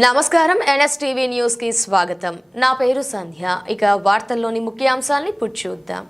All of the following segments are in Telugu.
నమస్కారం ఎన్ఎస్టీవీ న్యూస్కి స్వాగతం. నా పేరు సంధ్య. ఇక వార్తల్లోని ముఖ్యాంశాల్ని చూద్దాం.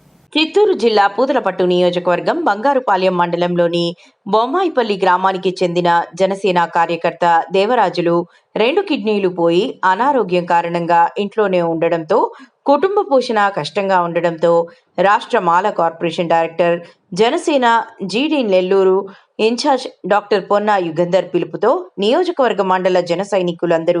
చిత్తూరు జిల్లా పూతలపట్టు నియోజకవర్గం బంగారుపాలెం మండలంలోని బొమ్మాయిపల్లి గ్రామానికి చెందిన జనసేన కార్యకర్త దేవరాజులు రెండు కిడ్నీలు పోయి అనారోగ్యం కారణంగా ఇంట్లోనే ఉండడంతో కుటుంబ పోషణ కష్టంగా ఉండడంతో రాష్ట్ర మాల corporation director Janasena GD Nellore in charge doctor Ponna Yugandhar పిలుపుతో నియోజకవర్గ మండల జన సైనికులందరూ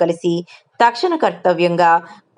కలిసి తక్షణ కర్తవ్యంగా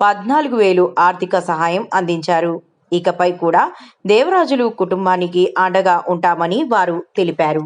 పద్నాలుగు వేలు ఆర్థిక సహాయం అందించారు. ఇకపై కూడా దేవరాజులు కుటుంబానికి అండగా ఉంటామని వారు తెలిపారు.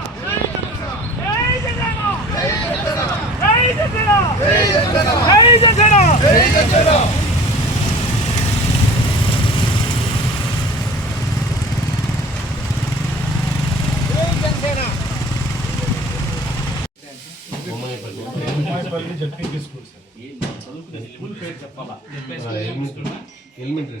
ఎలిమెంటరీ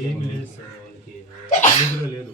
ఏమి లేదు. సార్ వాళ్ళకి తెలుగులో లేదు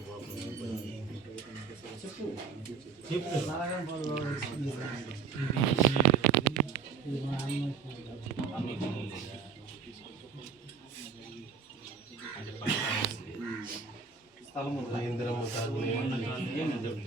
ఇందిరమ్మ కాలనీ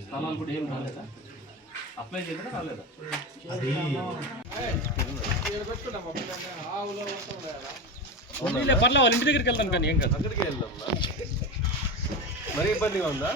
స్థలాలు కూడా ఏం రాలేదా అప్లై చేద్దా రాలేదా అది. పర్లే వాళ్ళ ఇంటి దగ్గరికి వెళ్తాను కానీ ఏం కాదు అక్కడికి వెళ్దాం మరీ ఇబ్బందిగా ఉందా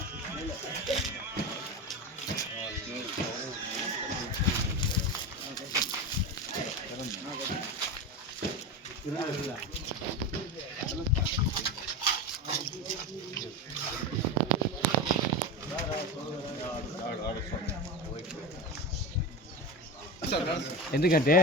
ఎందుకంటే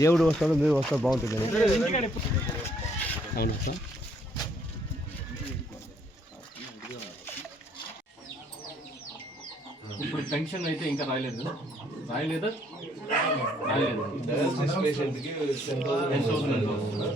దేవుడు వస్తాడు మీరు వస్తారు బాగుంటుంది అవునా సార్? ఇప్పుడు పెన్షన్ అయితే ఇంకా రాయలేదు. రాయలేదా? రాయలేదు. డయాలసిస్ పేషెంట్కి ఎంత అవుతుంది ఎంత అవుతుంది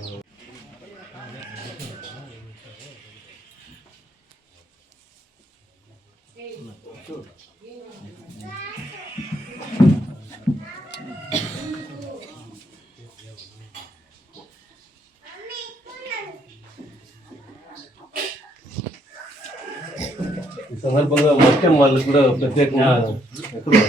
ఈ సందర్భంగా మొత్తం కూడా ప్రత్యేకంగా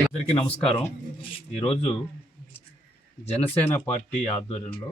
అందరికీ నమస్కారం. ఈరోజు జనసేన పార్టీ ఆధ్వర్యంలో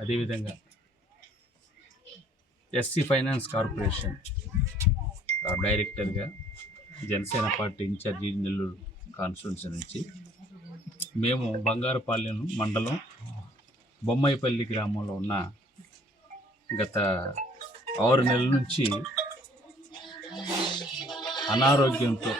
అదేవిధంగా ఎస్సీ ఫైనాన్స్ కార్పొరేషన్ డైరెక్టర్గా Janasena party in charge Nellore constituency నుంచి మేము బంగారపాలెం మండలం బొమ్మాయిపల్లి గ్రామంలో ఉన్న గత ఆరు నెలల నుంచి అనారోగ్యంతో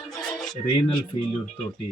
రీనల్ ఫెయిల్యూర్ తోటి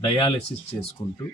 డయాలసిస్ చేసుకుంటూ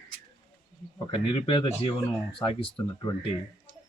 ఒక నిరుపేద జీవనం సాగిస్తున్నటువంటి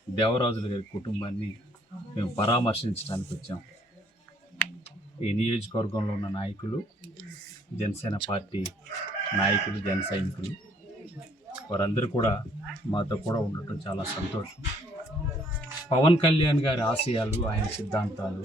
దేవరాజుల గారి కుటుంబాన్ని మేము పరామర్శించడానికి వచ్చాం. ఈ నియోజకవర్గంలో ఉన్న నాయకులు జనసేన పార్టీ నాయకులు జన సైనికులు వారందరూ కూడా మాతో కూడా ఉండటం చాలా సంతోషం. పవన్ కళ్యాణ్ గారి ఆశయాలు ఆయన సిద్ధాంతాలు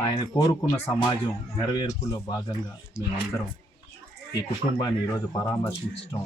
ఆయన కోరుకున్న సమాజం నెరవేర్పులో భాగంగా మేమందరం ఈ కుటుంబాన్ని ఈరోజు పరామర్శించడం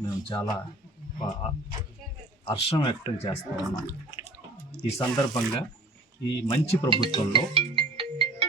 మేము చాలా హర్షం వ్యక్తం చేస్తా ఉన్నాం ఈ సందర్భంగా ఈ మంచి ప్రభుత్వంలో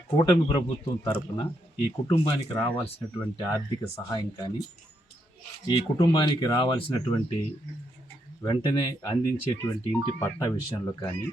కూటమి ప్రభుత్వం తరపున ఈ కుటుంబానికి రావాల్సినటువంటి ఆర్థిక సహాయం కానీ ఈ కుటుంబానికి రావాల్సినటువంటి వెంటనే అందించేటువంటి ఇంటి పట్టా విషయంలో కానీ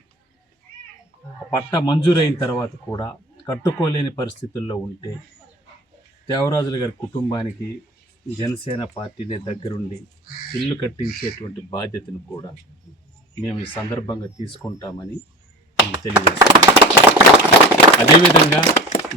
పట్ట మంజూరైన తర్వాత కూడా కట్టుకోలేని పరిస్థితుల్లో ఉంటే దేవరాజుల గారి కుటుంబానికి జనసేన పార్టీనే దగ్గరుండి ఇల్లు కట్టించేటువంటి బాధ్యతను కూడా మేము ఈ సందర్భంగా తీసుకుంటామని మేము తెలియజేస్తాం అదేవిధంగా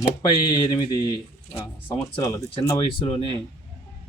ముప్పై ఎనిమిది ఆ, సంవత్సరాలు అది చిన్న వయసులోనే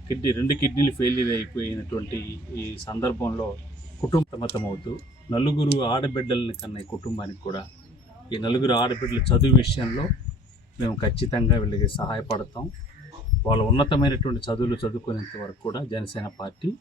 కిడ్నీ రెండు కిడ్నీలు ఫెయిల్యూర్ అయిపోయినటువంటి ఈ సందర్భంలో కుటుంబమతమవుతూ నలుగురు ఆడబిడ్డలని కన్న ఈ కుటుంబానికి కూడా ఈ నలుగురు ఆడబిడ్డల చదువు విషయంలో మేము ఖచ్చితంగా వీళ్ళకి సహాయపడతాం. వాళ్ళ ఉన్నతమైనటువంటి చదువులు చదువుకునేంత వరకు కూడా జనసేన పార్టీ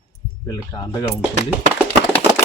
వీళ్ళకి అండగా ఉంటుంది.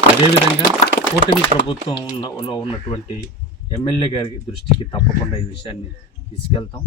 అదేవిధంగా కూటమి ప్రభుత్వం ఉన్న- ఉన్నటువంటి ఎమ్మెల్యే గారి దృష్టికి తప్పకుండా ఈ విషయాన్ని తీసుకెళ్తాం.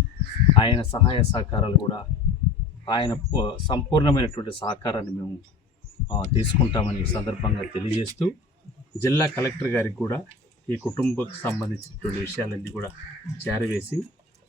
ఆయన సహాయ సహకారాలు కూడా ఆయన సంపూర్ణమైనటువంటి సహకారాన్ని మేము తీసుకుంటామని ఈ సందర్భంగా తెలియజేస్తూ జిల్లా కలెక్టర్ గారికి కూడా ఈ కుటుంబకు సంబంధించినటువంటి విషయాలన్నీ కూడా చేరవేసి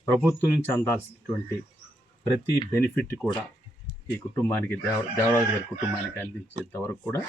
ప్రభుత్వం నుంచి అందాల్సినటువంటి ప్రతి బెనిఫిట్ కూడా ఈ కుటుంబానికి దేవ దేవరాజు గారి కుటుంబానికి అందించేంత వరకు కూడా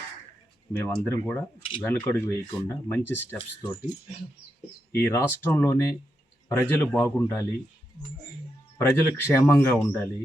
మేమందరం కూడా వెనకడుగు వేయకుండా మంచి స్టెప్స్ తోటి ఈ రాష్ట్రంలోనే ప్రజలు బాగుండాలి ప్రజలు క్షేమంగా ఉండాలి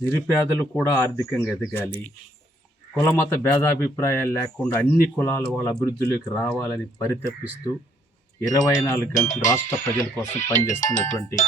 నిరుపేదలు కూడా ఆర్థికంగా ఎదగాలి కులమత భేదాభిప్రాయాలు లేకుండా అన్ని కులాల వాళ్ళ అభివృద్ధిలోకి రావాలని పరితపిస్తూ ఇరవై నాలుగు గంటలు రాష్ట్ర ప్రజల కోసం పనిచేస్తున్నటువంటి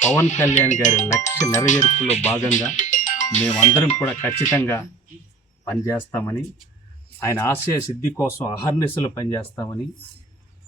పవన్ కళ్యాణ్ గారి లక్ష్య నెరవేర్పులో భాగంగా మేమందరం కూడా ఖచ్చితంగా పనిచేస్తామని ఆయన ఆశయ సిద్ధి కోసం అహర్నిశలు పనిచేస్తామని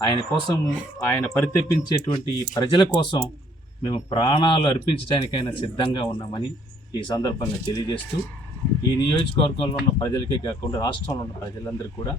ఆయన కోసం ఆయన పరితెప్పించేటువంటి ఈ ప్రజల కోసం మేము ప్రాణాలు అర్పించడానికైనా సిద్ధంగా ఉన్నామని ఈ సందర్భంగా తెలియజేస్తూ ఈ నియోజకవర్గంలో ఉన్న ప్రజలకే కాకుండా రాష్ట్రంలో ఉన్న ప్రజలందరూ కూడా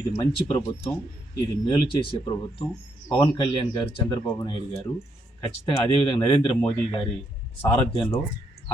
ఇది మంచి ప్రభుత్వం ఇది మేలు చేసే ప్రభుత్వం. పవన్ కళ్యాణ్ గారు చంద్రబాబు నాయుడు గారు ఖచ్చితంగా అదేవిధంగా నరేంద్ర మోదీ గారి సారథ్యంలో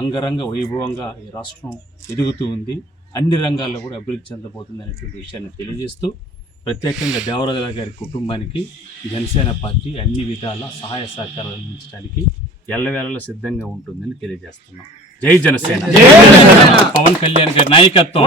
అంగరంగ వైభవంగా ఈ రాష్ట్రం ఎదుగుతూ ఉంది. అన్ని రంగాల్లో కూడా అభివృద్ధి చెందబోతుంది అనేటువంటి విషయాన్ని తెలియజేస్తూ ప్రత్యేకంగా దేవరాజుల గారి కుటుంబానికి జనసేన పార్టీ అన్ని విధాల సహాయ సహకారాలు అందించడానికి ఎల్లవేళలా సిద్ధంగా ఉంటుందని తెలియజేస్తున్నాం. జై జనసేన. పవన్ కళ్యాణ్ గారి నాయకత్వం.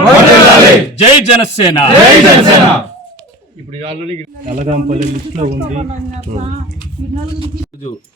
జై జనసేన. కలగాంపల్లి లిస్టులో ఉంది.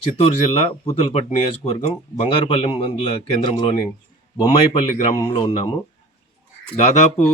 చిత్తూరు జిల్లా పూతలపట్టు నియోజకవర్గం బంగారుపల్లి మండల కేంద్రంలోని బొమ్మాయిపల్లి గ్రామంలో ఉన్నాము. దాదాపు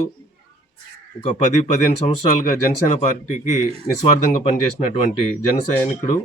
ఒక పది పదిహేను సంవత్సరాలుగా జనసేన పార్టీకి నిస్వార్థంగా పనిచేసినటువంటి జన సైనికుడు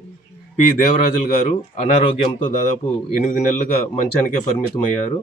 పి. దేవరాజులు గారు అనారోగ్యంతో దాదాపు ఎనిమిది నెలలుగా మంచానికే పరిమితమయ్యారు.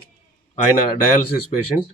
ఆయన డయాలసిస్ పేషెంట్.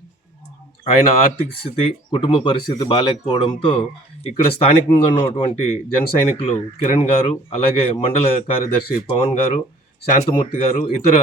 ఆయన ఆర్థిక స్థితి కుటుంబ పరిస్థితి బాగాలేకపోవడంతో ఇక్కడ స్థానికంగా ఉన్నటువంటి జన సైనికులు కిరణ్ గారు అలాగే మండల కార్యదర్శి పవన్ గారు శాంతమూర్తి గారు ఇతర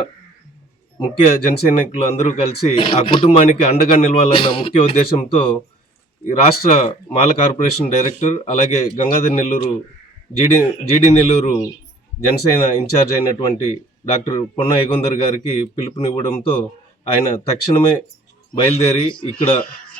ముఖ్య జన సైనికులు అందరూ కలిసి ఆ కుటుంబానికి అండగా నిలవాలన్న ముఖ్య ఉద్దేశంతో రాష్ట్ర మాల కార్పొరేషన్ డైరెక్టర్ అలాగే Gangadhar Nellore GD GD Nellore Janasena in charge అయినటువంటి డాక్టర్ పొన్న ఏగుందర్ గారికి పిలుపునివ్వడంతో ఆయన తక్షణమే బయలుదేరి ఇక్కడ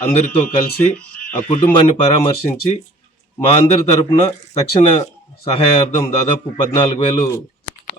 అందరితో కలిసి ఆ కుటుంబాన్ని పరామర్శించి మా అందరి తరపున తక్షణ సహాయార్థం దాదాపు పద్నాలుగు వేలు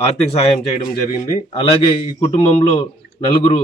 ఆర్థిక సహాయం చేయడం జరిగింది. అలాగే ఈ కుటుంబంలో నలుగురు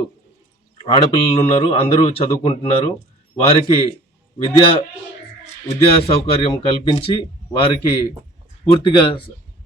ఆడపిల్లలు ఉన్నారు అందరూ చదువుకుంటున్నారు. వారికి విద్యా విద్యా సౌకర్యం కల్పించి వారికి పూర్తిగా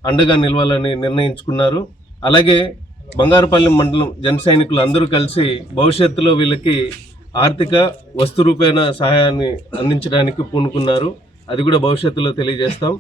అండగా నిలవాలని నిర్ణయించుకున్నారు. అలాగే బంగారుపల్లి మండలం జన సైనికులు అందరూ కలిసి భవిష్యత్తులో వీళ్ళకి ఆర్థిక వస్తు రూపేణ సహాయాన్ని అందించడానికి పూనుకున్నారు. అది కూడా భవిష్యత్తులో తెలియజేస్తాం.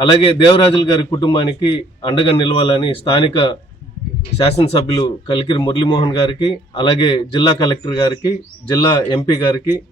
అలాగే దేవరాజుల గారి కుటుంబానికి అండగా నిలవాలని స్థానిక శాసనసభ్యులు కలికిరి మురళీమోహన్ గారికి అలాగే జిల్లా కలెక్టర్ గారికి జిల్లా ఎంపీ గారికి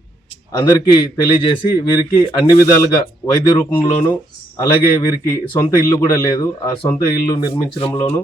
అందరికీ తెలియజేసి వీరికి అన్ని విధాలుగా వైద్య రూపంలోనూ అలాగే వీరికి సొంత ఇల్లు కూడా లేదు. ఆ సొంత ఇల్లు నిర్మించడంలోనూ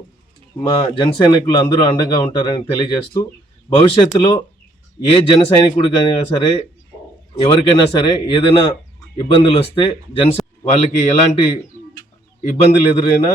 మా జన సైనికులు అందరూ అండగా ఉంటారని తెలియజేస్తూ భవిష్యత్తులో ఏ జన సైనికుడికైనా సరే ఎవరికైనా సరే ఏదైనా ఇబ్బందులు వస్తే జన వాళ్ళకి ఎలాంటి ఇబ్బందులు ఎదురైనా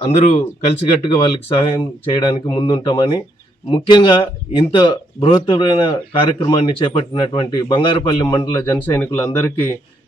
అందరూ కలిసికట్టుగా వాళ్ళకి సహాయం చేయడానికి ముందుంటామని ముఖ్యంగా ఇంత బృహత్తరమైన కార్యక్రమాన్ని చేపట్టినటువంటి బంగారపల్లి మండల జన సైనికులందరికీ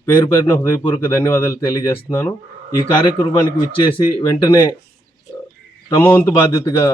పేరు పేరున హృదయపూర్వక ధన్యవాదాలు తెలియజేస్తున్నాను. ఈ కార్యక్రమానికి విచ్చేసి వెంటనే తమ వంతు బాధ్యతగా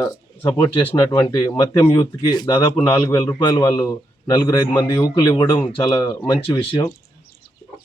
సపోర్ట్ చేసినటువంటి మత్యం యూత్కి దాదాపు నాలుగు వేల రూపాయలు వాళ్ళు నలుగురు ఐదు మంది యువకులు ఇవ్వడం చాలా మంచి విషయం.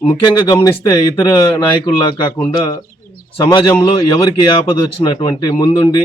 ముఖ్యంగా గమనిస్తే ఇతర నాయకుల్లా కాకుండా సమాజంలో ఎవరికి ఆపద వచ్చినటువంటి ముందుండి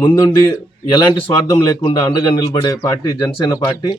ముందుండి ఎలాంటి స్వార్థం లేకుండా అండగా నిలబడే పార్టీ జనసేన పార్టీ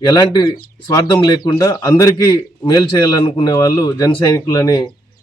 ఎలాంటి స్వార్థం లేకుండా అందరికీ మేలు చేయాలనుకునే వాళ్ళు జన సైనికులని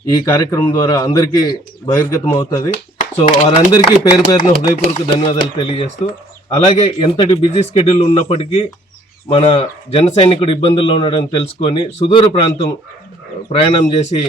ఈ కార్యక్రమం ద్వారా అందరికీ బహిర్గతం అవుతుంది. సో వారందరికీ పేరు పేరున హృదయపూర్వక ధన్యవాదాలు తెలియజేస్తూ అలాగే ఎంతటి బిజీ స్కెడ్యూల్ ఉన్నప్పటికీ మన జన సైనికుడు ఇబ్బందుల్లో ఉన్నాడని తెలుసుకొని సుదూర ప్రాంతం ప్రయాణం చేసి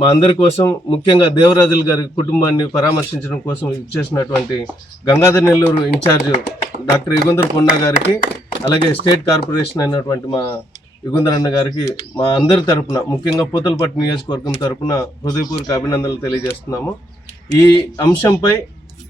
మా అందరి కోసం ముఖ్యంగా దేవరాజులు గారి కుటుంబాన్ని పరామర్శించడం కోసం ఇచ్చేసినటువంటి Gangadhar Nellore in charge doctor Yugandhar Ponna గారికి అలాగే స్టేట్ కార్పొరేషన్ అయినటువంటి మా యుగంధర్ అన్న గారికి మా అందరి తరపున ముఖ్యంగా పూతలపట్టు నియోజకవర్గం తరపున హృదయపూర్వక అభినందనలు తెలియజేస్తున్నాము. ఈ అంశంపై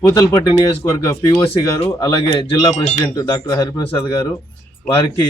పూతలపట్టు నియోజకవర్గ పిఓసి గారు అలాగే జిల్లా ప్రెసిడెంట్ డాక్టర్ హరిప్రసాద్ గారు వారికి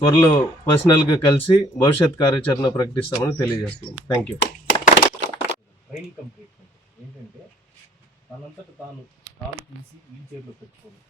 త్వరలో పర్సనల్గా కలిసి భవిష్యత్ కార్యాచరణ ప్రకటిస్తామని తెలియజేస్తున్నాం థ్యాంక్ యూ. ట్రైనింగ్ కంప్లీట్ ఏంటంటే తనంతట తాను కాలు తీసి వీల్ చైర్లో పెట్టుకోవడం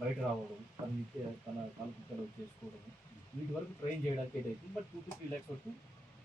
బయట రావడం తన విద్య తన కాలు కుక్కలు చేసుకోవడం వీటి వరకు ట్రైన్ చేయడానికి ఏదైతే but two to three lakhs వరకు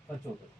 ఖర్చు అవుతుంది.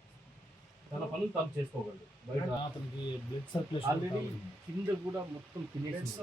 తన పనులు తాను చేసుకోగలడు. బయట అతనికి బ్లడ్ సర్క్యులేషన్ ఆల్రెడీ కింద కూడా మొత్తం తినేసి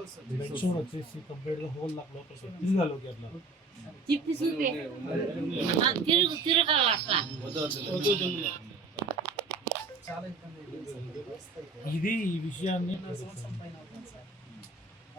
వచ్చేసి కంప్లీట్గా హోల్ నాకు లోపల తిరగాలోకి అట్లా. తిప్పి చూపి. ఆ, తిరుగు ఇది ఈ విషయాన్ని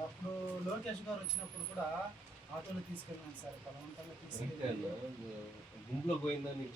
అప్పుడు లోకేష్ గారు వచ్చినప్పుడు కూడా ఆటోలో తీసుకెళ్ళాను సార్ బలవంతంగా గుంపులో పోయిందని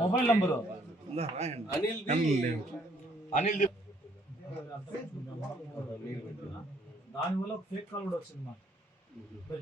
మొబైల్ నంబరు? అనిల్ దానివల్ల ఒక ఫేక్ కాల్ కూడా వచ్చింది మాకు.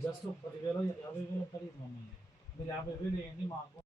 జస్ట్ ఒక పదివేలు యాభై వేలు కలిగింది మమ్మల్ని. మీరు యాభై వేలు వేయండి మా అకౌంట్